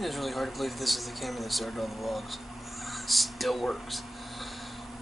It is really hard to believe this is the camera that started all the vlogs. Still works.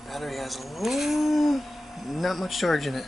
Battery has a little, not much charge in it.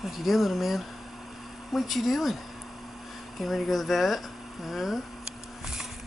What you doing, little man? What you doing? Getting ready to go to the vet? Huh?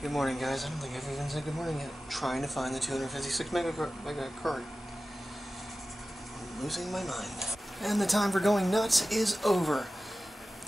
Good morning, guys. I don't think I've even said good morning yet. I'm trying to find the 256 mega, mega card. I'm losing my mind. And the time for going nuts is over.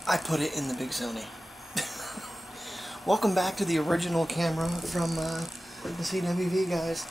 I put it in the big Sony. Welcome back to the original camera from uh, the CWV guys.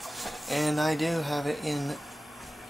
And I do have it in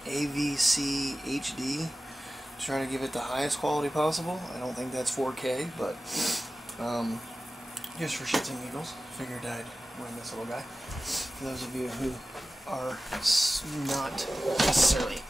AVC HD. Try to give it the highest quality possible. I don't think that's 4K, but um, just for shits and giggles, figured I'd run this little guy. For those of you who are not necessarily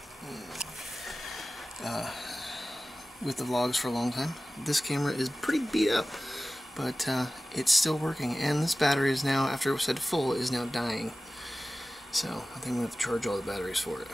uh, with the vlogs for a long time, this camera is pretty beat up, but uh, it's still working. And this battery is now, after it was to full, is now dying. So I think I'm going to charge all the batteries for it.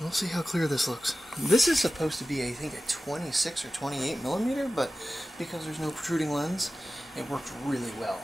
We'll see how clear this looks. This is supposed to be, I think, a 26 or 28 millimeter, but because there's no protruding lens, it worked really well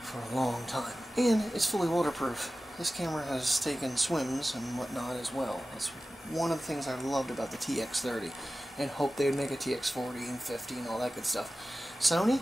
for a long time. And it's fully waterproof. This camera has taken swims and whatnot as well. That's one of the things I loved about the TX30 and hoped they would make a TX40 and 50 and all that good stuff. Sony,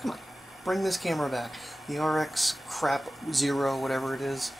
come on, bring this camera back. The RX crap zero, whatever it is.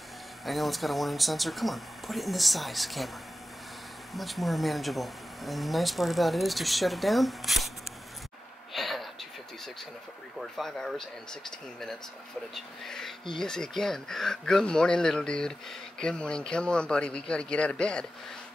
I know it's got a one inch sensor. Come on, put it in this size camera. Much more manageable. And the nice part about it is to shut it down. 256 can record 5 hours and 16 minutes of footage. Yes, can. Good morning, little dude. Good morning. Come on, buddy. We gotta get out of bed.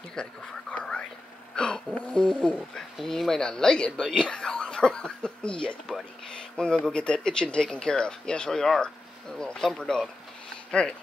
You gotta go for a car ride. Oh, you might not like it, but you yes, buddy. We're gonna go get that itching taken care of. Yes, we are. A little thumper dog. All right.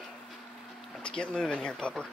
Let's get moving here, pupper.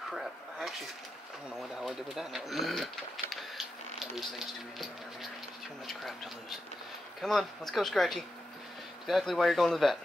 Crap. I actually, I don't know what the hell I did with that now. I lose things too easy around here. Too much crap to lose. Come on, let's go, Scratchy. Exactly why you're going to the vet.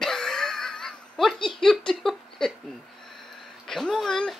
what are you doing? Come on.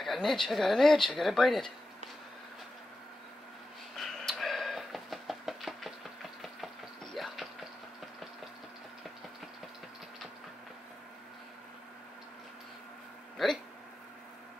I got an itch. I got an itch. I gotta bite it. Yeah. Ready?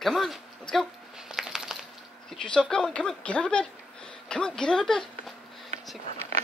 Come on. Let's go. Get yourself going. Come on. Get out of bed. Come on. Get out of bed. See,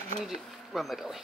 you need to rub my belly.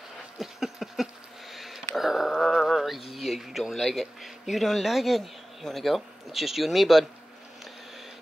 Urgh, yeah, you don't like it. You don't like it. You want to go? It's just you and me, bud.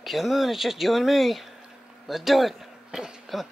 Come on, it's just you and me. Let's do it. Come on.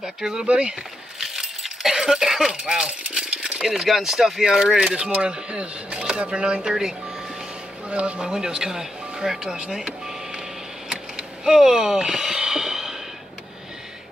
Back your little buddy. wow. It has gotten stuffy out already this morning. It is just after 9.30. Well, that was my windows kind of cracked last night. Oh.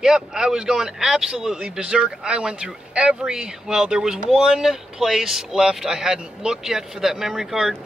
Yep, I was going absolutely berserk. I went through every, well, there was one place left I hadn't looked yet for that memory card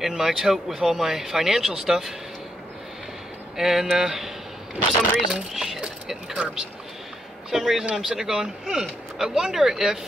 in my tote with all my financial stuff. And uh, for some reason, shit, hitting curbs. For some reason I'm sitting there going, hmm, I wonder if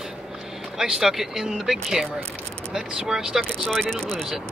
I stuck it in the big camera. That's where I stuck it so I didn't lose it.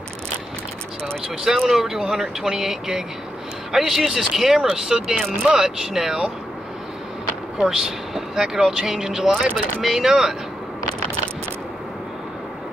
So I switched that one over to 128 gig. I just use this camera so damn much now. Of course, that could all change in July, but it may not.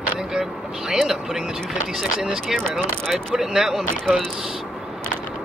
I think I planned on putting the 256 in this camera. I don't. I put it in that one because,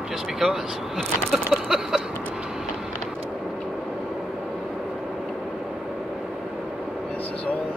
just because. this is all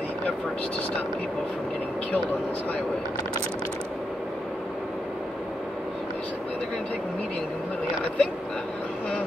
the efforts to stop people from getting killed on this highway. Basically, they're going to take the median completely out. I think uh,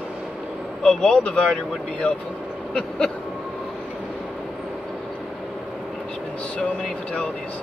a wall divider would be helpful. There's been so many fatalities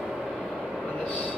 on this,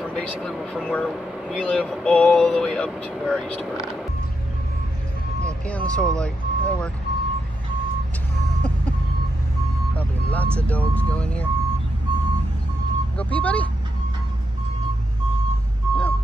from basically from where we live all the way up to where I used to work. Yeah, the solar light. That'll work. Probably lots of dogs going here. Go pee, buddy? No.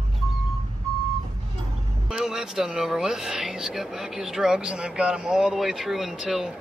Well, that's done and over with. He's got back his drugs, and I've got him all the way through until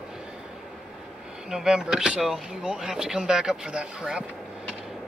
November, so we won't have to come back up for that crap.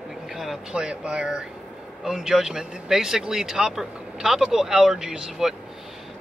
We can kind of play it by our own judgment. Basically, top topical allergies is what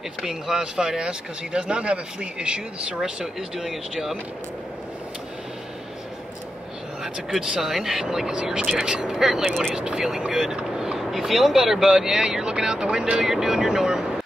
it's being classified as, because he does not have a flea issue. The Seresto is doing its job. So that's a good sign. Like his ears checked, apparently when he's feeling good. You feeling better, bud? Yeah, you're looking out the window, you're doing your norm.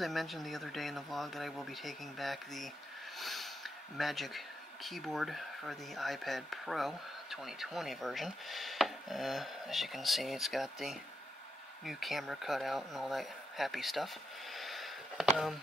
As I mentioned the other day in the vlog that I will be taking back the Magic keyboard for the iPad Pro 2020 version. Uh, as you can see, it's got the new camera cut out and all that happy stuff. Um,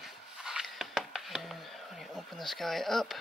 when you open this guy up,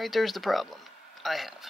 right there's the problem I have.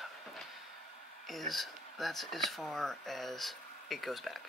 Is that's as far as it goes back.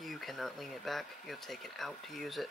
You cannot lean it back. You have to take it out to use it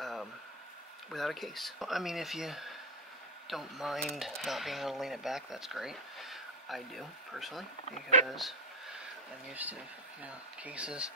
um, without a case. I mean, if you don't mind not being able to lean it back, that's great. I do, personally, because I'm used to, you know, cases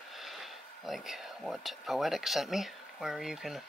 like what Poetic sent me, where you can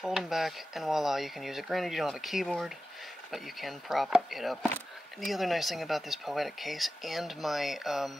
fold them back and voila, you can use it. Granted, you don't have a keyboard, but you can prop it up. The other nice thing about this Poetic case and my um,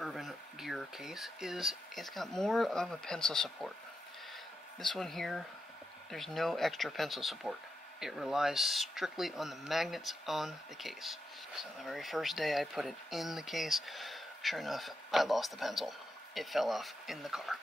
Urban Gear case is it's got more of a pencil support. This one here there's no extra pencil support. It relies strictly on the magnets on the case. So the very first day I put it in the case, sure enough, I lost the pencil. It fell off in the car.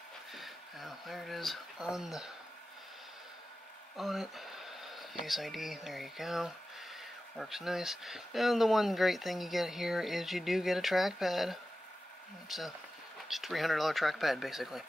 Now there it is on the on it. Case ID, there you go. Works nice. And the one great thing you get here is you do get a trackpad. It's a it's $300 trackpad basically.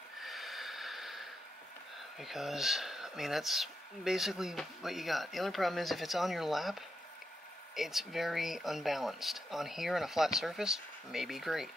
Because I mean, that's basically what you got. The only problem is if it's on your lap, it's very unbalanced. On here on a flat surface, maybe great.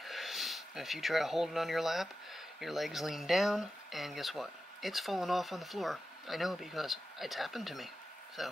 If you try to hold it on your lap, your legs lean down, and guess what? It's falling off on the floor. I know because it's happened to me. So,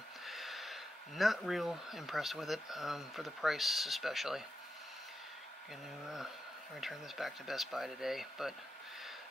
not real impressed with it, um, for the price especially. Gonna uh, return this back to Best Buy today, but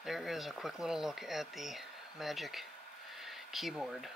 there is a quick little look at the Magic keyboard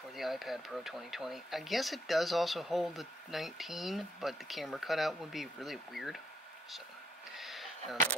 for the iPad Pro 2020. I guess it does also hold the 19, but the camera cutout would be really weird. So,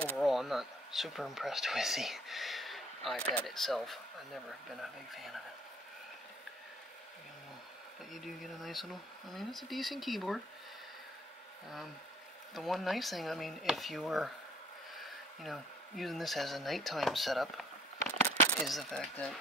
overall, I'm not super impressed with the iPad itself. I've never been a big fan of it. But you do get a nice little, I mean, it's a decent keyboard. Um, the one nice thing, I mean, if you were, you know, using this as a nighttime setup, is the fact that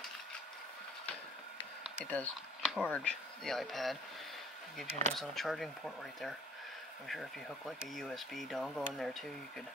it does charge the iPad. It gives you a nice little charging port right there. I'm sure if you hook like a USB dongle in there too, you could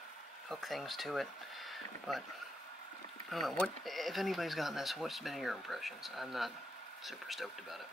hook things to it. But I don't know what if anybody's gotten this. What's been your impressions? I'm not super stoked about it.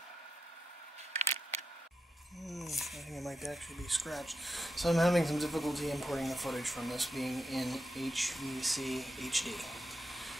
Mm, I think it might actually be scratched. So I'm having some difficulty importing the footage from this being in HVC HD.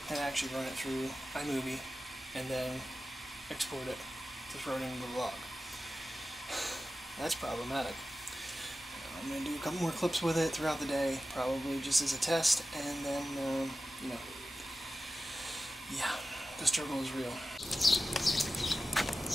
And actually run it through iMovie and then export it to throw it into the vlog. That's problematic. I'm going to do a couple more clips with it throughout the day, probably just as a test, and then, um, you know, yeah, the struggle is real.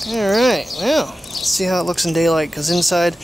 Alright, well, let's see how it looks in daylight, because inside,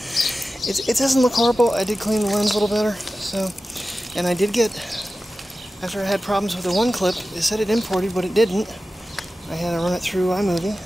it, it doesn't look horrible. I did clean the lens a little better, so, and I did get, after I had problems with the one clip, it said it imported, but it didn't. I had to run it through iMovie.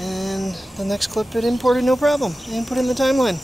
And the next clip it imported no problem. And put in the timeline.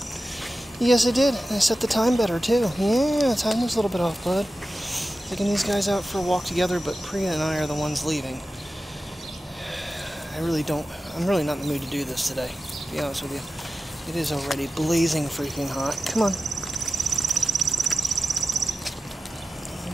Yes, it did. I set the time better too. Yeah, the time was a little bit off, bud. Taking these guys out for a walk together, but Priya and I are the ones leaving. I really don't, I'm really not in the mood to do this today, to be honest with you. It is already blazing freaking hot. Come on.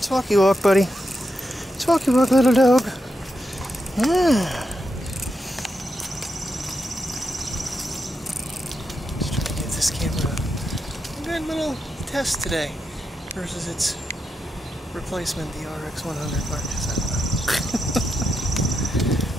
Walkie walk, buddy. It's walkie walk, little dog. Yeah. Just trying to give this camera a good little test today versus its replacement, the RX 100 Mark.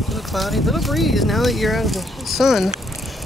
little cloudy, little breeze now that you're out of the sun.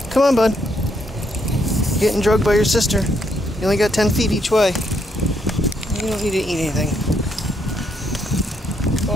Come on, bud. Getting drugged by your sister. You only got 10 feet each way. You don't need to eat anything.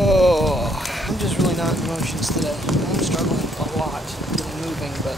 Oh. I'm just really not in motions today. I'm struggling a lot getting moving, but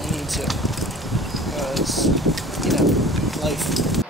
I need to. Because, you know, life.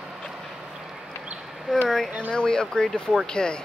Alright, and now we upgrade to 4K.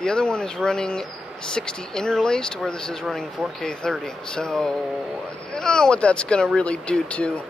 The other one is running 60 interlaced, where this is running 4K 30. So, I don't know what that's going to really do to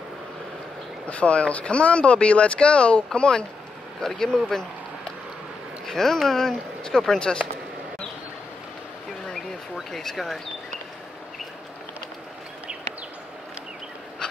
the files. Come on, Bubby, let's go. Come on. Gotta get moving. Come on. Let's go, princess. Give an idea of 4K sky.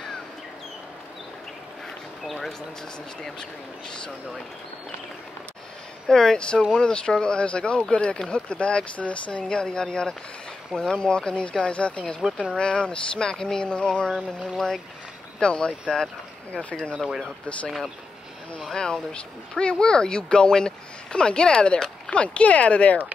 Polarized lenses in this damn screen, which is so annoying. Alright, so one of the struggle, I was like, oh good, I can hook the bags to this thing, yada yada yada. When I'm walking these guys, that thing is whipping around, is smacking me in the arm and the leg. Don't like that. I gotta figure another way to hook this thing up. I don't know how. There's Priya, where are you going? Come on, get out of there. Come on, get out of there.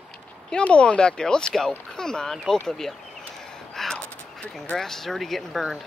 You don't belong back there. Let's go. Come on, both of you. Wow, freaking grass is already getting burned.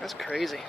That's crazy.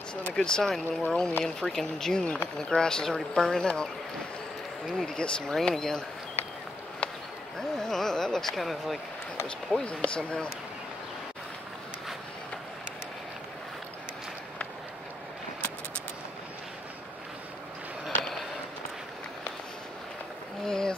It's not a good sign when we're only in freaking June and the grass is already burning out. We need to get some rain again. Ah, I don't know, that looks kind of like it was poisoned somehow.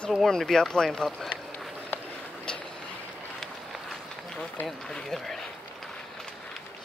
Little warm to be out playing, pup. We're feeling pretty good already.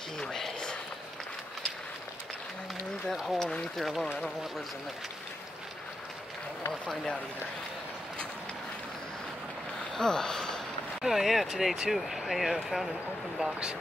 Gee whiz. And leave that hole underneath there alone. I don't know what lives in there. I don't want to find out either. Oh. Oh yeah, today too, I uh, found an open box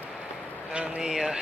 on the, uh,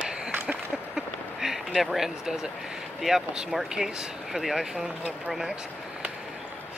never ends, does it? The Apple Smart Case for the iPhone 11 Pro Max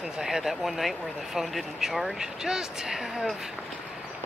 since I had that one night where the phone didn't charge, just to have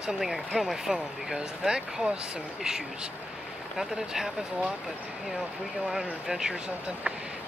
something I can put on my phone because that caused some issues. Not that it happens a lot, but you know, if we go out on an adventure or something,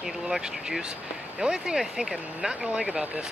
need a little extra juice. The only thing I think I'm not gonna like about this,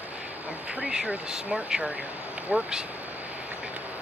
I'm pretty sure the smart charger works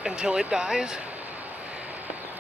until it dies,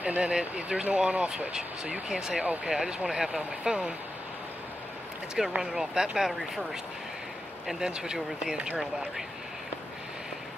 and then it, it, there's no on-off switch. So you can't say, okay, I just want to have it on my phone. It's gonna run it off that battery first, and then switch over to the internal battery.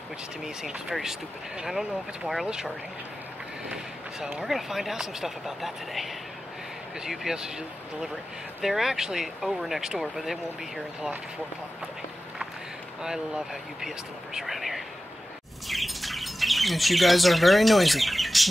Which to me seems very stupid. And I don't know if it's wireless charging. So we're to find out some stuff about that today. Because UPS is delivering. They're actually over next door, but they won't be here until after 4 o'clock today. I love how UPS delivers around here. Yes, you guys are very noisy.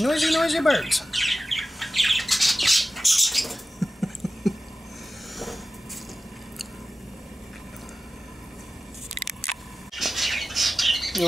Noisy, noisy birds.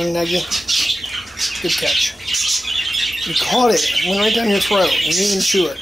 Nudge you? Good catch. You caught it. It went right down your throat. You didn't even chew it.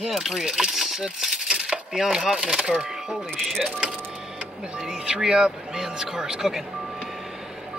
yeah, Bria, it's it's beyond hot in this car. Holy shit. What is it, E3 up? But man, this car is cooking.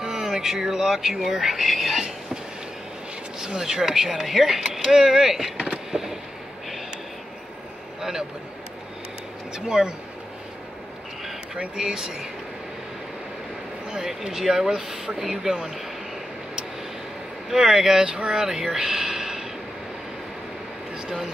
Uh, make sure you're locked. You are. Okay, good. Some of the trash out of here. Alright. I know, but it's warm. Crank the AC. UGI, where the frick are you going? Alright guys, we're out of here. This done.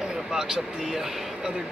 I'm gonna box up the uh, other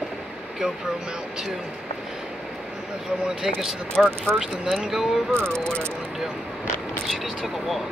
GoPro mount too. I if I want to take us to the park first and then go over, or what I want to do. She just took a walk.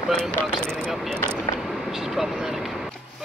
But I didn't box anything up yet, which is problematic.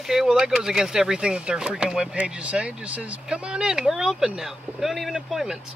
Okay, well that goes against everything that their freaking web pages say. It just says, come on in, we're open now. Don't even appointments.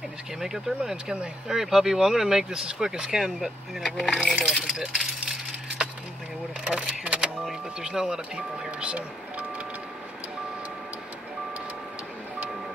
They just can't make up their minds, can they? Alright, puppy, well I'm going to make this as quick as can, but I'm going to roll your window up a bit. I don't think I would have parked here normally, but there's not a lot of people here, so...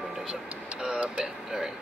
windows up a bit. Alright.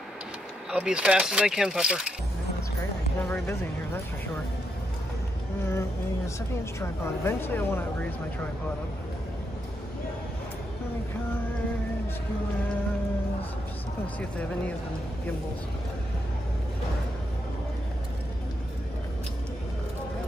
I'll be as fast as I can, pupper. That's great. It's not very busy in here, that's for sure. A 7 inch tripod. Eventually I want to raise my tripod up. Any cards, Just looking to see if they have any of them gimbals.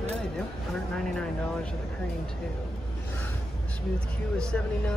Yeah, they do. $199 for the Crane 2. Smooth Q is 79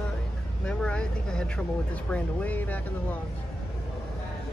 Remember, I think I had trouble with this brand way back in the logs.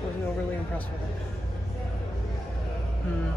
Wasn't overly impressed with it. Hmm.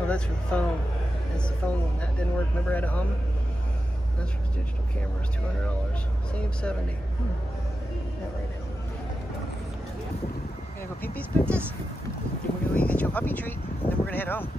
Oh, that's for the phone. It's the phone one. That didn't work. Remember I had a hum? That's for digital cameras, $200. Save 70 Hmm. Not right now. We're Gonna go pee pees, princess? We're gonna get you a puppy treat, then we're gonna head home.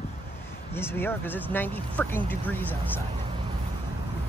Yes, we are, because it's 90 freaking degrees outside.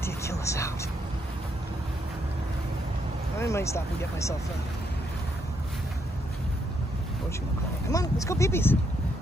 Ridiculous out. I might stop and get myself a. What you call? Come on, let's go peepees.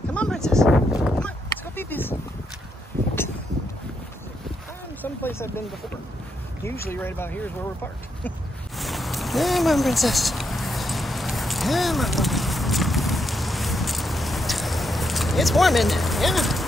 Come on, princess. Come on, let's go peepees. I'm someplace I've been before. Usually, right about here is where we're parked. Come on, princess. Come on. It's warm in there. Yeah.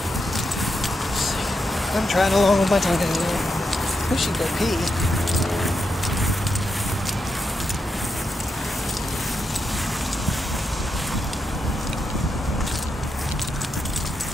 I'm trying to along with my tongue in. Wish she'd go pee.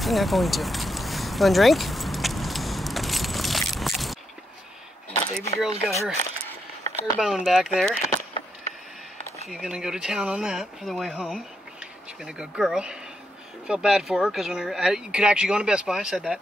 You're not going to. A drink? Baby girl's got her her bone back there. She's gonna go to town on that for the way home. She's gonna go girl. Felt bad for her because when I, you could actually go into Best Buy. I said that,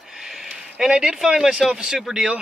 and I did find myself a super deal,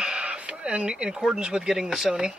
and in accordance with getting the Sony.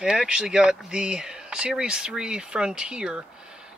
I actually got the Series 3 Frontier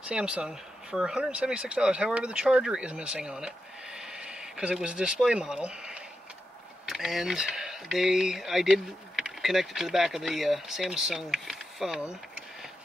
Samsung for $176. However, the charger is missing on it because it was a display model. And they, I did connect it to the back of the uh, Samsung phone,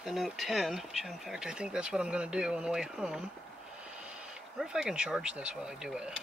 the Note 10, which in fact I think that's what I'm going to do on the way home. I wonder if I can charge this while I do it.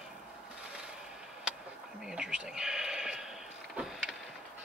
That'd be interesting. So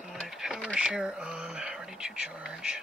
have power share on, ready to charge.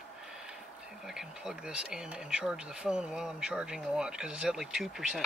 See if I can plug this in and charge the phone while I'm charging the watch, because it's at like 2%.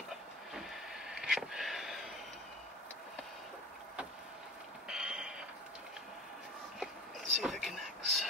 See if it connects.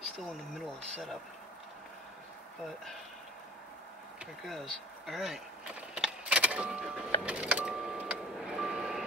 Still in the middle of setup. But there it goes. Alright.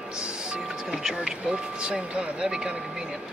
Let's see if it's going to charge both at the same time. That'd be kind of convenient.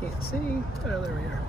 Can't see. Oh, there we are.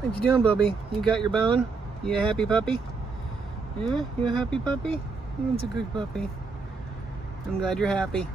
What you doing, Bubby? You got your bone? You a happy puppy? Yeah? You a happy puppy? It's a good puppy. I'm glad you're happy.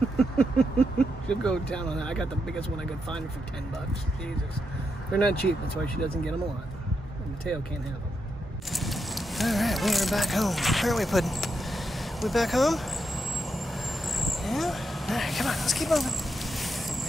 She'll go down on that. I got the biggest one I could find for 10 bucks. Jesus. They're not cheap. That's why she doesn't get them a lot. And Mateo can't have them. Alright, we are back home. Where are we putting? We back home? Yeah? Alright, come on. Let's keep moving.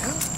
Come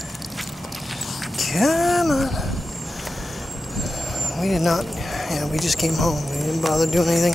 Come on. We did not, yeah, we just came home. We didn't bother doing anything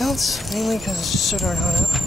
else, mainly because it's just so darn hot out.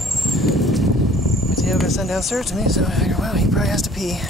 Mateo got sent downstairs to me, so I figured, well, he probably has to pee.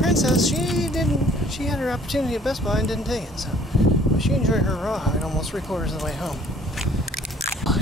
Princess, she didn't, she had her opportunity at Best Buy and didn't take it, so but she enjoyed her rawhide almost three quarters of the way home.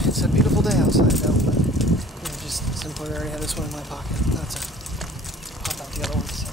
It's a beautiful day outside, though, but you know, just simply already had this one in my pocket. That's it. Pop out the other one, so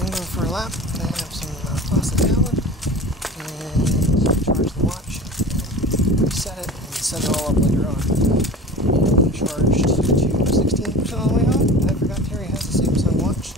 I'm going for a lap. I have some uh, plastic tablet and charge the watch, reset it, and set it all up later on. And charged to 16% the way home. I forgot Terry has the Samsung watch.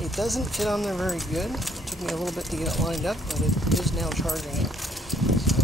It doesn't fit on there very good. It took me a little bit to get it lined up, but it is now charging it. So,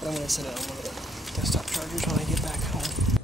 but I'm going to set it on one of the desktop chargers when I get back home.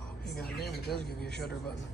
Oh, goddamn, it does give you a shutter button.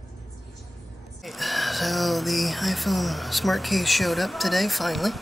So the iPhone smart case showed up today, finally,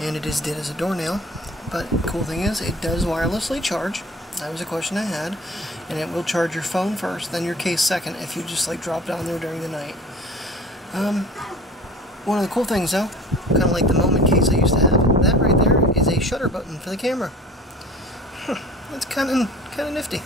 and it is dead as a doornail. But cool thing is, it does wirelessly charge. That was a question I had. And it will charge your phone first, then your case second if you just like drop down there during the night. Um, one of the cool things though, kind of like the Moment case I used to have, that right there is a shutter button for the camera. That's kind of kind of nifty.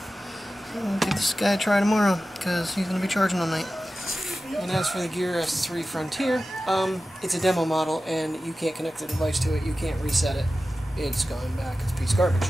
I'll give this guy a try tomorrow because he's going to be charging all night. And as for the Gear S3 Frontier, um, it's a demo model and you can't connect the device to it, you can't reset it. It's going back, it's piece of garbage.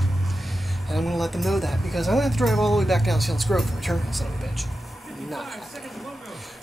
And I'm going to let them know that because I'm going to have to drive all the way back down to Selinsgrove to return that son of a bitch. Not.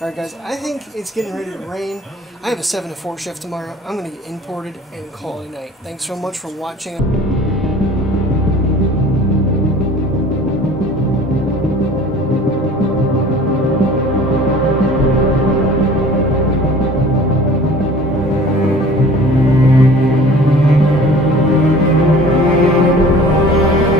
Alright guys, I think it's getting ready to rain. I have a 7 to 4 shift tomorrow. I'm going to get imported and call it a night. Thanks so much for watching.